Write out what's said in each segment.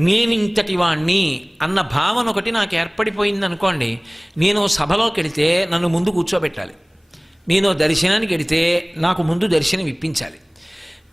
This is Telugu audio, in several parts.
నేను వాణ్ణి అన్న భావన ఒకటి నాకు ఏర్పడిపోయింది అనుకోండి నేను సభలోకి వెళితే నన్ను ముందు కూర్చోబెట్టాలి. నేను దర్శనానికి వెడితే నాకు ముందు దర్శనం ఇప్పించాలి.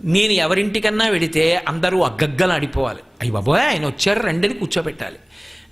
నేను ఎవరింటికన్నా వెడితే అందరూ అగ్గగ్గలాడిపోవాలి. అయ్యి బాబోయ్ ఆయన వచ్చారు రెండని కూర్చోబెట్టాలి.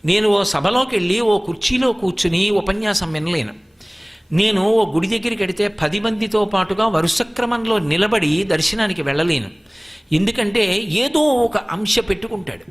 నేను ఓ సభలోకి వెళ్ళి ఓ కుర్చీలో కూర్చుని ఉపన్యాసం వినలేను. నేను ఓ గుడి దగ్గరికి వెడితే పది మందితో పాటుగా వరుస క్రమంలో నిలబడి దర్శనానికి వెళ్ళలేను. ఎందుకంటే ఏదో ఒక అంశ పెట్టుకుంటాడు.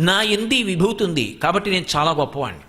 నా ఎంది విభూతి ఉంది కాబట్టి నేను చాలా గొప్పవాణ్ణి.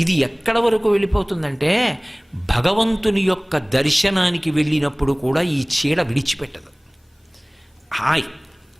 ఇది ఎక్కడ వరకు వెళ్ళిపోతుందంటే భగవంతుని యొక్క దర్శనానికి వెళ్ళినప్పుడు కూడా ఈ చీడ విడిచిపెట్టదు. హాయ్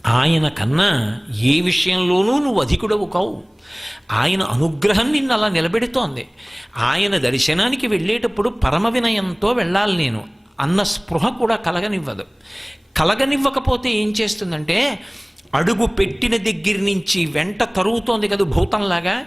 ఆయన కన్నా ఏ విషయంలోనూ నువ్వు అధికుడవు కావు. ఆయన అనుగ్రహం నిన్ను అలా నిలబెడుతోంది. ఆయన దర్శనానికి వెళ్ళేటప్పుడు పరమ వినయంతో వెళ్ళాలి నేను. అన్న స్పృహ కూడా కలగనివ్వదు. కలగనివ్వకపోతే ఏం చేస్తుందంటే అడుగు పెట్టిన దగ్గర నుంచి వెంట తరుగుతోంది కదా భూతంలాగా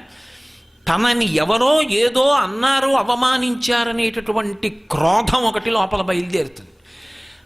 తనని ఎవరో ఏదో అన్నారు అవమానించారనేటటువంటి క్రోధం ఒకటి లోపల బయలుదేరుతుంది.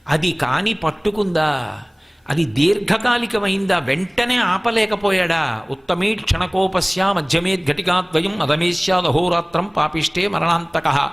అది కాని పట్టుకుందా? అది దీర్ఘకాలికమైందా? వెంటనే ఆపలేకపోయాడా? ఉత్తమే క్షణకోపస్య మధ్యమే ఘటికాద్వయం అధమేశ్యాదహోరాత్రం పాపిష్టే మరణాంతక.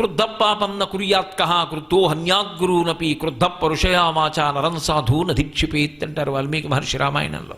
క్రుద్ధ పాపం న కుర్యాత్క క్రుద్ధో హన్యాద్గురూనపి క్రుద్ధ పరుషయామాచ నరం సాధూన్ అధిక్షిపేత్ అంటారు వాల్మీకి మహర్షి రామాయణంలో.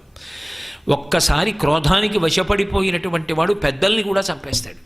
ఒక్కసారి క్రోధానికి వశపడిపోయినటువంటి వాడు పెద్దల్ని కూడా చంపేస్తాడు.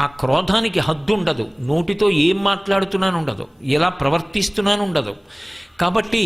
ఆ క్రోధానికి హద్దు ఉండదు. నోటితో ఏం మాట్లాడుతున్నాను ఉండదు ఎలా ప్రవర్తిస్తున్నాను ఉండదు కాబట్టి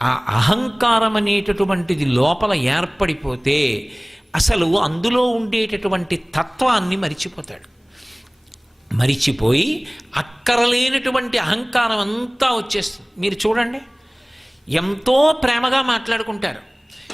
ఆ అహంకారం అనేటటువంటిది లోపల ఏర్పడిపోతే అసలు అందులో ఉండేటటువంటి తత్వాన్ని మరిచిపోతాడు. మరిచిపోయి అక్కరలేనటువంటి అహంకారం అంతా వచ్చేస్తుంది. మీరు చూడండి. ఎంతో ప్రేమగా మాట్లాడుకుంటారు.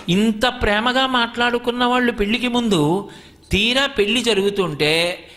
ఇంత ప్రేమగా మాట్లాడుకున్న వాళ్ళు పెళ్ళికి ముందు తీరా పెళ్ళి జరుగుతుంటే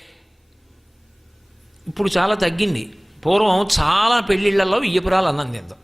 ఇప్పుడు చాలా తగ్గింది. పూర్వం చాలా పెళ్ళిళ్ళల్లో వియ్యపురాలు అన్నం తిందాం.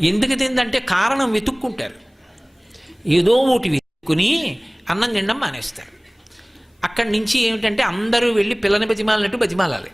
ఎందుకు తిందంటే కారణం వెతుక్కుంటారు. ఏదో ఒకటి వెతుక్కుని అన్నం తినడం మానేస్తారు. అక్కడి నుంచి ఏమిటంటే అందరూ వెళ్ళి పిల్లని బతిమాలినట్టు బతిమాలాలి.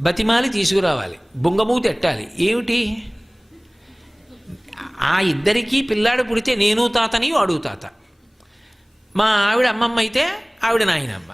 బతిమాలి తీసుకురావాలి. బొంగమూతి ఎట్టాలి? ఏమిటి? ఆ ఇద్దరికీ పిల్లాడు పుడితే నేను తాతని వాడు తాత. మా ఆవిడ అమ్మమ్మ అయితే ఆవిడ నాయనమ్మ.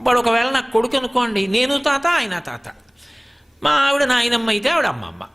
వాడు ఒకవేళ నాకు కొడుకు అనుకోండి నేను తాత ఆయన తాత. మా ఆవిడ నాయనమ్మ అయితే ఆవిడ అమ్మమ్మ.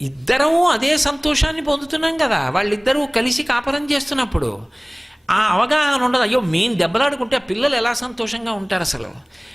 ఇద్దరము అదే సంతోషాన్ని పొందుతున్నాం కదా. వాళ్ళిద్దరూ కలిసి కాపురం చేస్తున్నప్పుడు ఆ అవగాహన ఉండదు. అయ్యో మేము దెబ్బలాడుకుంటే ఆ పిల్లలు ఎలా సంతోషంగా ఉంటారు అసలు?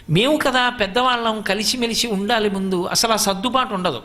మేము కదా పెద్దవాళ్ళం కలిసిమెలిసి ఉండాలి ముందు. అసలు ఆ సర్దుబాటు ఉండదు.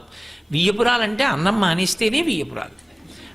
వియ్యపురాలంటే అన్నం మానేస్తేనే వియ్యపురాలు.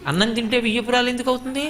అన్నం తింటే వియ్యపురాలు ఎందుకు అవుతుంది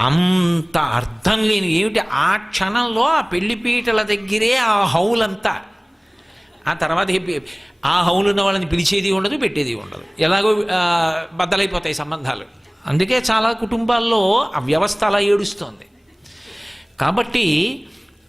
అంత అర్థం లేని ఏమిటి? ఆ క్షణంలో ఆ పెళ్ళిపీటల దగ్గరే ఆ హౌలంతా. ఆ తర్వాత ఆ హౌలు ఉన్న వాళ్ళని పిలిచేది ఉండదు పెట్టేది ఉండదు. ఎలాగో బద్దలైపోతాయి సంబంధాలు. అందుకే చాలా కుటుంబాల్లో ఆ వ్యవస్థ అలా ఏడుస్తోంది. కాబట్టి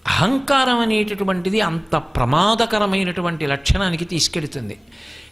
అహంకారం అనేటటువంటిది అంత ప్రమాదకరమైనటువంటి లక్షణానికి తీసుకెడుతుంది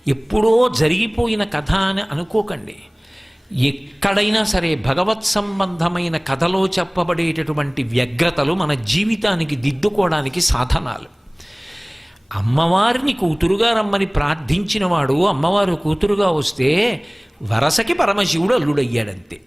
ఎప్పుడో జరిగిపోయిన కథ అని అనుకోకండి. ఎక్కడైనా సరే భగవత్ సంబంధమైన కథలో చెప్పబడేటటువంటి వ్యగ్రతలు మన జీవితానికి దిద్దుకోవడానికి సాధనాలు. అమ్మవారిని కూతురుగా రమ్మని ప్రార్థించినవాడు అమ్మవారు కూతురుగా వస్తే వరసకి పరమశివుడు అల్లుడయ్యాడంతే.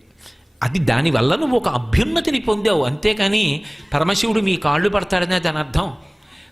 అది దానివల్ల నువ్వు ఒక అభ్యున్నతిని పొందావు. అంతేకాని పరమశివుడు మీ కాళ్ళు పడతాడనే దాని అర్థం.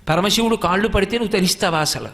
పరమశివుడు కాళ్ళు పడితే నువ్వు తెలుస్తావా అసలు?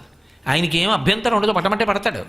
ఆయనకి ఏం అభ్యంతరం ఉండదు పటమటే పడతాడు.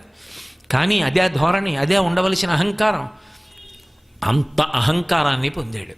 కానీ అదే ధోరణి అదే ఉండవలసిన అహంకారం. అంత అహంకారాన్ని పొందాడు.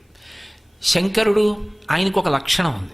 శంకరుడు ఆయనకు ఒక లక్షణం ఉంది.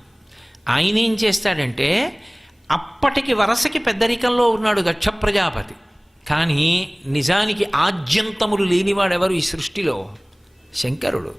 ఆయన ఏం చేస్తాడంటే అప్పటికి వరసకి పెద్దరికంలో ఉన్నాడు దక్ష ప్రజాపతి కానీ నిజానికి ఆద్యంతములు లేనివాడెవరు ఈ సృష్టిలో? శంకరుడు.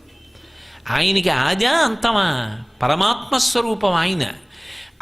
ఆయనకి ఆదా అంతమా? పరమాత్మ స్వరూపం ఆయన.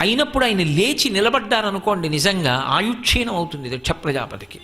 అయినప్పుడు ఆయన లేచి నిలబడ్డారనుకోండి నిజంగా ఆయుక్షీణం అవుతుంది దక్ష ప్రజాపతికి.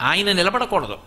ఆయన నిలబడకూడదు.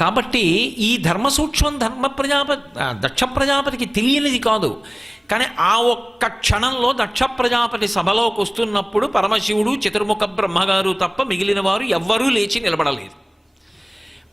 కాబట్టి ఈ ధర్మ సూక్ష్మం ధర్మ ప్రజాపతి దక్ష ప్రజాపతికి తెలియనిది కాదు. కానీ ఆ ఒక్క క్షణంలో దక్ష ప్రజాపతి సభలోకి వస్తున్నప్పుడు పరమశివుడు చతుర్ముఖ బ్రహ్మగారు తప్ప మిగిలిన వారు ఎవ్వరూ లేచి నిలబడలేదు.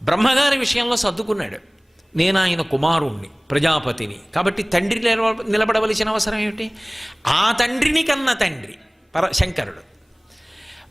బ్రహ్మగారి విషయంలో సర్దుకున్నాడు. నేను ఆయన కుమారుణ్ణి ప్రజాపతిని. కాబట్టి తండ్రి నిలబడవలసిన అవసరం ఏమిటి? ఆ తండ్రిని కన్న తండ్రి పర శంకరుడు.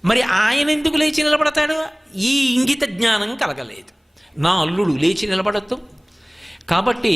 మరి ఆయన ఎందుకు లేచి నిలబడతాడు? ఈ ఇంగిత జ్ఞానం కలగలేదు. నా అల్లుడు లేచి నిలబడద్దు. కాబట్టి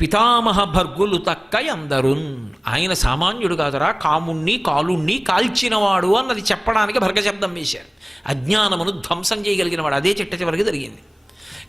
పితామహ భర్గులు తక్క అందరున్ ఆయన సామాన్యుడు కాదురా కాముణ్ణి కాలుణ్ణి కాల్చినవాడు అన్నది చెప్పడానికి భర్గశబ్దం వేశారు. అజ్ఞానమును ధ్వంసం చేయగలిగిన వాడు అదే చిట్ట చివరికి జరిగింది.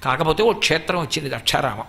కాకపోతే ఓ క్షేత్రం వచ్చింది దక్షారామం.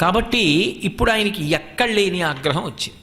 కాబట్టి ఇప్పుడు ఆయనకి ఎక్కడ లేని ఆగ్రహం వచ్చింది.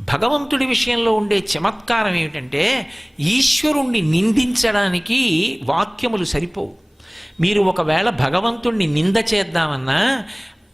భగవంతుడి విషయంలో ఉండే చమత్కారం ఏమిటంటే ఈశ్వరుణ్ణి నిందించడానికి వాక్యములు సరిపోవు. మీరు ఒకవేళ భగవంతుణ్ణి నింద చేద్దామన్నా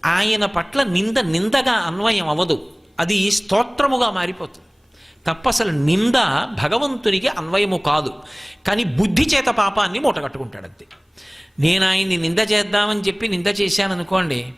ఆయన పట్ల నింద నిందగా అన్వయం అవ్వదు అది స్తోత్రముగా మారిపోతుంది. తప్ప అసలు నింద భగవంతునికి అన్వయము కాదు. కానీ బుద్ధి చేత పాపాన్ని మూటగట్టుకుంటాడు అంతే. నేను ఆయన్ని నింద చేద్దామని చెప్పి నింద చేశాను అనుకోండి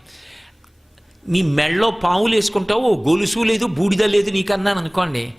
నీ మెళ్ళలో పావులు వేసుకుంటావు గొలుసు లేదు బూడిద లేదు నీకన్నాను అనుకోండి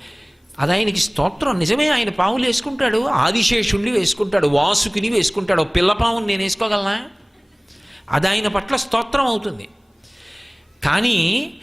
అది ఆయనకి స్తోత్రం. నిజమే ఆయన పావులు వేసుకుంటాడు ఆదిశేషుణ్ణి వేసుకుంటాడు వాసుకిని వేసుకుంటాడు. పిల్ల పావుని నేను వేసుకోగలనా? అది ఆయన పట్ల స్తోత్రం అవుతుంది. కానీ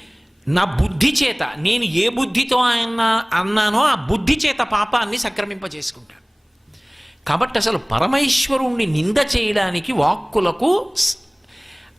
నా బుద్ధి చేత నేను ఏ బుద్ధితో ఆయన అన్నానో ఆ బుద్ధి చేత పాపాన్ని సంక్రమింపజేసుకుంటాను కాబట్టి అసలు పరమేశ్వరుణ్ణి నింద చేయడానికి వాక్కులకు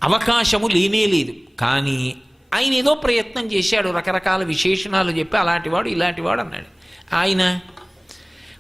అవకాశము లేనే లేదు. కానీ ఆయన ఏదో ప్రయత్నం చేశాడు రకరకాల విశేషణాలు చెప్పి అలాంటివాడు ఇలాంటివాడు అన్నాడు. ఆయన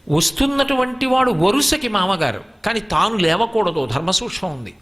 వస్తున్నటువంటి వాడు వరుసకి మామగారు. కానీ తాను లేవకూడదు ధర్మసూక్ష్మం ఉంది.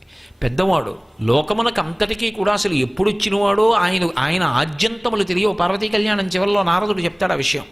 పెద్దవాడు లోకమునకు అంతటికీ కూడా అసలు ఎప్పుడు వచ్చినవాడో ఆయన ఆయన ఆద్యంతములు తెలియవు పార్వతీ కళ్యాణం చివరిలో నారదుడు చెప్తాడు ఆ విషయం.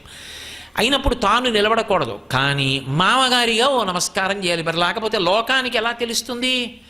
అయినప్పుడు తాను నిలబడకూడదు. కానీ మామగారిగా ఓ నమస్కారం చేయాలి. మరి లేకపోతే లోకానికి ఎలా తెలుస్తుంది?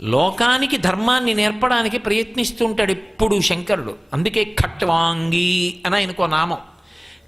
లోకానికి ధర్మాన్ని నేర్పడానికి ప్రయత్నిస్తుంటాడు ఎప్పుడు శంకరుడు. అందుకే ఖట్వాంగి అని ఆయనకో నామం.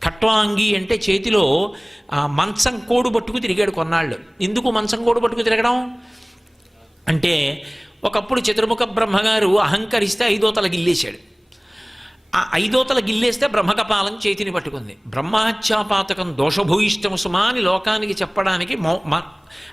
ఖట్వాంగి అంటే చేతిలో ఆ, మంచం కోడు పట్టుకు తిరిగాడు కొన్నాళ్ళు. ఎందుకు మంచం కోడు పట్టుకు తిరగడం? అంటే ఒకప్పుడు చతుర్ముఖ బ్రహ్మగారు అహంకరిస్తే ఐదోతల ఇల్లేశాడు. ఆ ఐదోతల గిల్లేస్తే బ్రహ్మకపాలం చేతిని పట్టుకుంది. బ్రహ్మహత్యాపాతకం దోషభూయిష్టము సుమా అని లోకానికి చెప్పడానికి మౌ-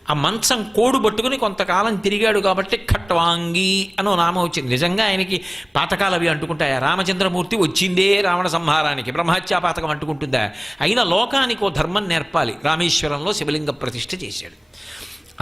ఆ మంచం కోడు పట్టుకుని కొంతకాలం తిరిగాడు కాబట్టి ఖట్వాంగి అనో నామం వచ్చింది. నిజంగా ఆయనకి పాతకాలు అవి అంటుకుంటాయా రామచంద్రమూర్తి వచ్చిందే రావణ సంహారానికి బ్రహ్మహత్యాపాతకం అంటుకుంటుందా? అయినా లోకానికి ఓ ధర్మం నేర్పాలి. రామేశ్వరంలో శివలింగ ప్రతిష్ఠ చేశాడు.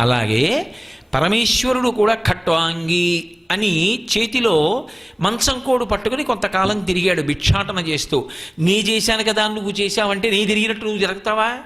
అలాగే పరమేశ్వరుడు కూడా ఖట్వాంగి అని చేతిలో మంచం కోడు పట్టుకుని కొంతకాలం తిరిగాడు భిక్షాటన చేస్తూ. నీ చేశాను కదా నువ్వు చేశావంటే నీ తిరిగినట్టు నువ్వు జరుగుతావా?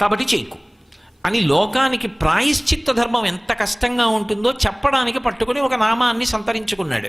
కాబట్టి చేయకు. అని లోకానికి ప్రాయశ్చిత్త ధర్మం ఎంత కష్టంగా ఉంటుందో చెప్పడానికి పట్టుకుని ఒక నామాన్ని సంతరించుకున్నాడు.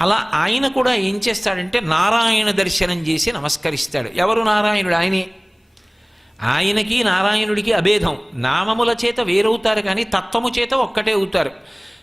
అలా ఆయన కూడా ఏం చేస్తాడంటే నారాయణ దర్శనం చేసి నమస్కరిస్తాడు. ఎవరు నారాయణుడు? ఆయనే. ఆయనకి నారాయణుడికి అభేదం. నామముల చేత వేరవుతారు కానీ తత్వము చేత ఒక్కటే అవుతారు.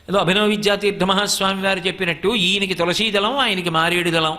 ఏదో అభినవ విద్యాతీర్థ మహాస్వామి వారు చెప్పినట్టు ఈయనకి తులసీదళం ఆయనకి మారేడు దళం.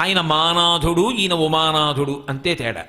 ఆయన మానాథుడు ఈయన ఉమానాథుడు అంతే తేడా.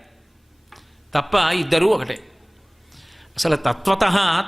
తప్ప ఇద్దరూ ఒకటే. అసలు తత్వత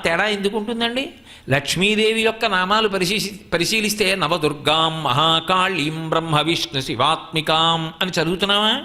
తేడా ఎందుకు ఉంటుందండి? లక్ష్మీదేవి యొక్క నామాలు పరిశీలి పరిశీలిస్తే నవదుర్గాం మహాకాళీం బ్రహ్మ విష్ణు శివాత్మికాం అని చదువుతున్నావా?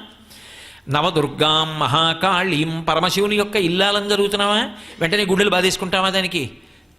నవదుర్గాం మహాకాళీం పరమశివుని యొక్క ఇల్లాలని జరుగుతున్నావా? వెంటనే గుండెలు బాధేసుకుంటావా దానికి?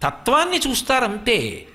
తత్వాన్ని చూస్తారంతే.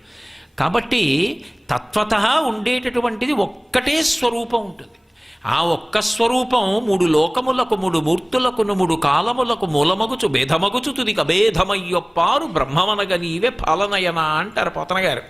కాబట్టి తత్వత ఉండేటటువంటిది ఒక్కటే స్వరూపం ఉంటుంది. ఆ ఒక్క స్వరూపం మూడు లోకములకు మూడు మూర్తులకు మూడు కాలములకు మూలమగుచు భేదమగుచు తుదిక భేదమయ్యొప్పారు బ్రహ్మమనగ నీవే పాలనయన అంటారు పోతన గారు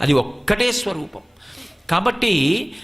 అది ఒక్కటే స్వరూపం. కాబట్టి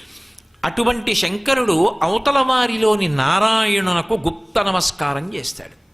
అటువంటి శంకరుడు అవతల వారిలోని నారాయణునకు గుప్త నమస్కారం చేస్తాడు.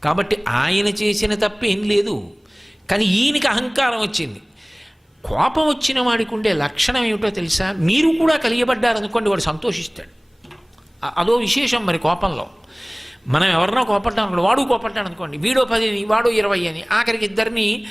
కాబట్టి ఆయన చేసిన తప్పేం లేదు. కానీ ఈయనకి అహంకారం వచ్చింది. కోపం వచ్చిన వాడికి ఉండే లక్షణం ఏమిటో తెలుసా? మీరు కూడా కలియబడ్డారనుకోండి వాడు సంతోషిస్తాడు. అదో విశేషం మరి కోపంలో. మనం ఎవరినో కోపడ్డాం అనుకోండి వాడు కోపడ్డాడు అనుకోండి వీడో పది వాడు ఇరవై అని ఆఖరికి ఇద్దరిని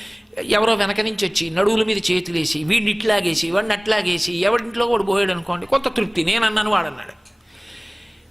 ఎవరో వెనక నుంచి వచ్చి నడువుల మీద చేతులేసి వీడిని ఇట్లాగేసి వాడిని అట్లాగేసి ఎవరింట్లో కూడా పోయాడు అనుకోండి కొంత తృప్తి. నేను అన్నాను వాడన్నాడు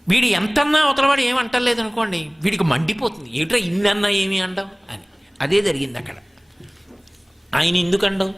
వీడు ఎంతన్నా అవతలవాడు ఏమి అంటలేదు అనుకోండి వీడికి మండిపోతుంది. ఏమిట్రా ఇన్నన్నా ఏమి అండవు అని. అదే జరిగింది అక్కడ. ఆయన ఎందుకు అండవు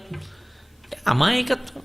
అమాయకత్వం.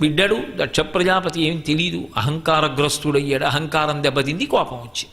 బిడ్డడు దక్ష ప్రజాపతి ఏం తెలియదు అహంకారగ్రస్తుడయ్యాడు అహంకారం దెబ్బతింది కోపం వచ్చింది.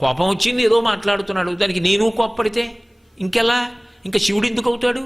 కోపం వచ్చింది ఏదో మాట్లాడుతున్నాడు. దానికి నేను కోప్పడితే ఇంకెలా? ఇంకా శివుడు ఎందుకు అవుతాడు?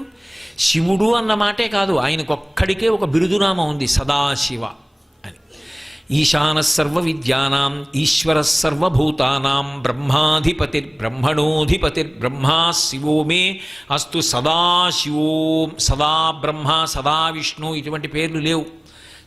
శివుడు అన్న మాటే కాదు ఆయనకొక్కడికే ఒక బిరుదునామం ఉంది సదాశివ అని. ఈశాన సర్వ విద్యానాం ఈశ్వర సర్వభూతానాం బ్రహ్మాధిపతిర్ బ్రహ్మణోధిపతిర్ బ్రహ్మా శివో మే అస్తు సదాశివో సదా బ్రహ్మ సదా విష్ణు ఇటువంటి పేర్లు లేవు.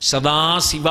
సదాశివ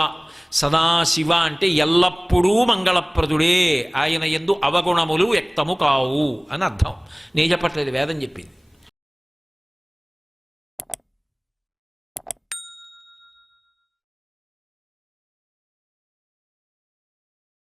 సదాశివ అంటే ఎల్లప్పుడూ మంగళప్రదుడే ఆయన ఎందు అవగుణములు వ్యక్తము కావు అని అర్థం. నేను చెప్పట్లేదు వేదం చెప్పింది.